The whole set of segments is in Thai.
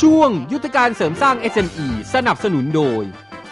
ช่วงยุทธการเสริมสร้าง SME สนับสนุนโดย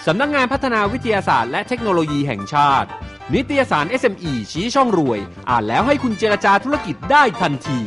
สำนักงงานพัฒนาวิทยาศาสตร์และเทคโนโลยีแห่งชาติ นิตยสาร SME ชี้ช่องรวย อ่านแล้วให้คุณเจรจาธุรกิจได้ทันที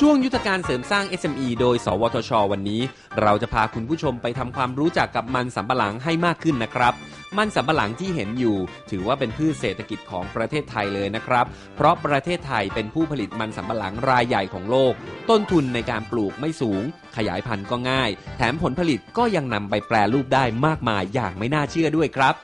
ช่วงยุทธการเสริมสร้าง SME โดย สวทช วันนี้ เราจะพาคุณผู้ชมไปทำความรู้จักกับมันสำปะหลังให้มากขึ้นนะครับ มันสำปะหลังที่เห็นอยู่ ถือว่าเป็นพืชเศรษฐกิจของประเทศไทยเลยนะครับ เพราะประเทศไทยเป็นผู้ผลิตมันสำปะหลังรายใหญ่ของโลก ต้นทุนในการปลูกไม่สูง ขยายพันธุ์ก็ง่าย แถมผลผลิตก็ยังนำไปแปรรูปได้มากมายอย่างไม่น่าเชื่อด้วยครับ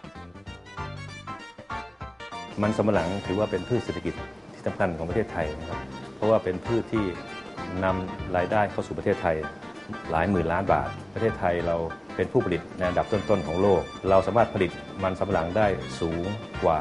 มันสำปะหลังถือว่าเป็นพืชเศรษฐกิจที่สำคัญของประเทศไทยนะครับเพราะว่าเป็นพืชที่ นำรายได้เข้าสู่ประเทศไทยหลายหมื่นล้านบาท ประเทศไทยเราเป็นผู้ผลิตในอันดับต้น ๆ ของโลก เราสามารถผลิตมันสำปะหลังได้สูงกว่า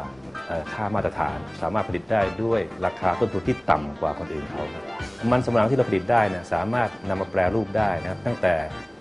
ค่ามาตรฐาน สามารถผลิตได้ด้วยราคาต้นทุนที่ต่ำกว่าคนอื่นเขา มันสำปะหลังที่เราผลิตได้นี่ยสามารถนำมาแปรรูปได้นะครับตั้งแต่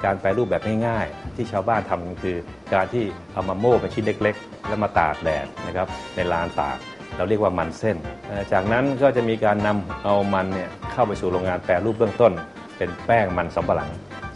การแปรรูปแบบง่ายๆ ที่ชาวบ้านทำกันคือ การที่เอามาโม่เป็นชิ้นเล็ก ๆ แล้วมาตากแดดนะครับในลานตาก เราเรียกว่ามันเส้น จากนั้นก็จะมีการนำเอามันเนี่ยเข้าไปสู่โรงงานแปรรูปเบื้องต้น เป็นแป้งมันสำปะหลัง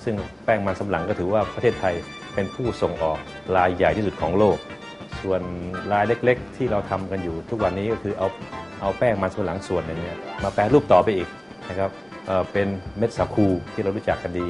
ซึ่งแป้งมันสำปะหลังก็ถือว่าประเทศไทยเป็นผู้ส่งออกรายใหญ่ที่สุดของโลก ส่วนรายเล็กๆ ที่เราทำกันอยู่ทุกวันนี้ก็คือเอาเอาแป้งมันสำปะหลังส่วนหนึ่งเนี่ยมาแปรรูปต่อไปอีกนะครับเเป็นเม็ดสาคูที่เรารู้จักกันดี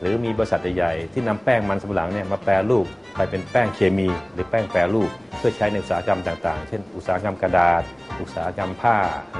หรือมีบริษัทใหญ่ๆที่นำแป้งมันสำปะหลังเนี่ยมาแปรรูปไปเป็นแป้งเคมี หรือแป้งแปรรูป เพื่อใช้ในอุตสาหกรรมต่างๆ เช่น อุตสาหกรรมกระดาษ อุตสาหกรรมผ้า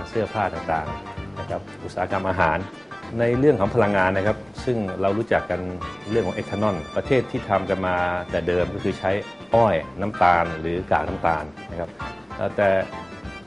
เสื้อผ้าต่างๆนะครับอุตสาหกรรมอาหาร ในเรื่องของพลังงานนะครับ ซึ่งเรารู้จักกันเรื่องของเอทานอลประเทศที่ทำกันมาแต่เดิมก็คือใช้อ้อยน้ำตาล หรือกากน้ำตาลนะครับแต่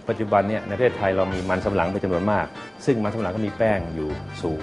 ปัจจุบันเนี่ยในประเทศไทยเรามีมันสำปะหลังเป็นจำนวนมาก ซึ่งมันสำปะหลังก็มีแป้งอยู่สูง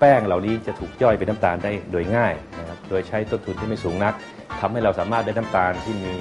แป้งเหล่านี้จะถูกย่อยเป็นน้ำตาลได้โดยง่ายนะครับโดยใช้ต้นทุนที่ไม่สูงนักทำให้เราสามารถได้น้ำตาลที่มี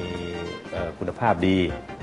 คุณภาพดี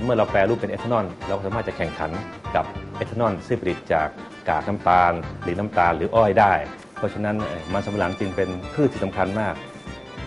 เมื่อเราแปรรูปเป็นเอทานอลเราก็สามารถจะแข่งขันกับเอทานอลซึ่งผลิตจากกากน้ำตาล หรือน้ำตาลหรืออ้อยได้ เพราะฉะนั้นมันสำปะหลังจึงเป็นพืชที่สำคัญมาก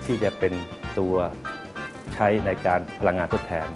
ที่จะเป็นตัวใช้ในการพลังงานทดแทน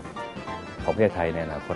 ของประเทศไทยในอนาคต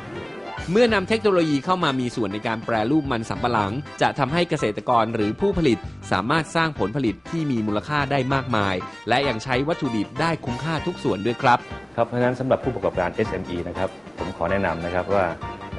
เมื่อนำเทคโนโลยีเข้ามามีส่วนในการแปรรูปมันสำปะหลัง จะทำให้เกษตรกรหรือผู้ผลิตสามารถสร้างผลผลิตที่มีมูลค่าได้มากมาย และยังใช้วัตถุดิบได้คุ้มค่าทุกส่วนด้วยครับ ครับเพราะฉะนั้นสำหรับผู้ประกอบการ SME นะครับผมขอแนะนำนะครับว่า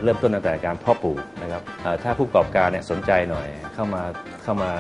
เริ่มต้นตั้งแต่การเพาะปลูกนะครับถ้าผู้ประกอบการเนี่ยสนใจหน่อยเข้ามาเข้ามา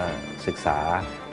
ศึกษา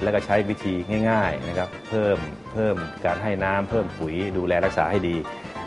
แล้วก็ใช้วิธีง่ายๆนะครับเพิ่มเพิ่มการให้น้ำเพิ่มปุ๋ยดูแลรักษาให้ดี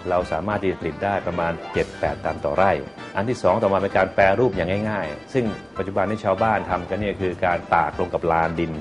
เราสามารถที่จะผลิตได้ประมาณ 7-8 ตันต่อไร่ อันที่ 2 ต่อมาเป็นการแปรรูปอย่างง่าย ๆ ซึ่งปัจจุบันที่ชาวบ้านทำกันเนี่ยคือการตากลงกับลานดิน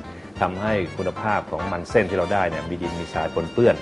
ทำให้คุณภาพของมันเส้นที่เราได้เนี่ยมีดินมีทรายปนเปื้อน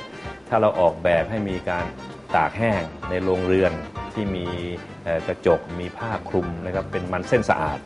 ถ้าเราออกแบบให้มีการตากแห้งในโรงเรือนที่มีกระจกมีผ้าคลุมนะครับเป็นมันเส้นสะอาด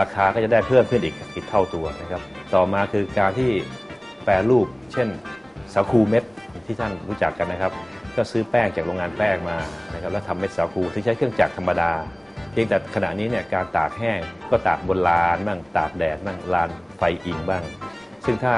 ราคาก็จะได้เพิ่มขึ้นอีกอีกเท่าตัวนะครับต่อมาคือการที่แปรรูป เช่นสาคูเม็ดที่ท่านรู้จักกันนะครับ ก็ซื้อแป้งจากโรงงานแป้งมานะครับแล้วทำเม็ดสาคูที่ใช้เครื่องจักรธรรมดา เพียงแต่ขณะนี้เนี่ยการตากแห้งก็ตากบนลานบ้างตากแดดบ้างลานไฟอิงบ้าง ซึ่งถ้า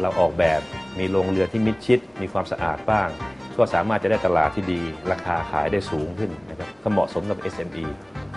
เราออกแบบมีโรงเรือนที่มิดชิด มีความสะอาดบ้าง ก็สามารถจะได้ตลาดที่ดี ราคาขายได้สูงขึ้นนะครับก็เหมาะสมกับ SME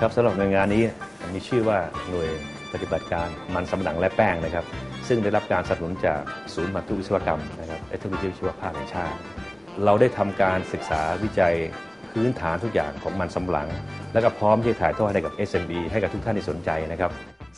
ครับสำหรับหน่วยงานนี้มีชื่อว่าหน่วยปฏิบัติการมันสำปะหลังและแป้งนะครับ ซึ่งได้รับการสนับสนุนจากศูนย์มัตุวิศวกรรมนะครับและเทคโนโลยีวิศวภาคแห่งชาติ เราได้ทำการศึกษาวิจัยพื้นฐานทุกอย่างของมันสำหลัง แล้วก็พร้อมที่จะถ่ายทอดให้กับ SME ให้กับทุกท่านที่สนใจนะครับ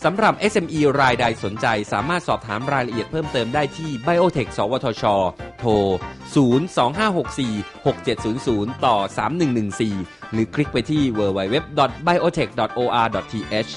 สำหรับ SME รายใดสนใจสามารถสอบถามรายละเอียดเพิ่มเติมได้ที่ Biotech สวทช โทร 025646700 ต่อ 3114 หรือคลิกไปที่ www.biotech.or.th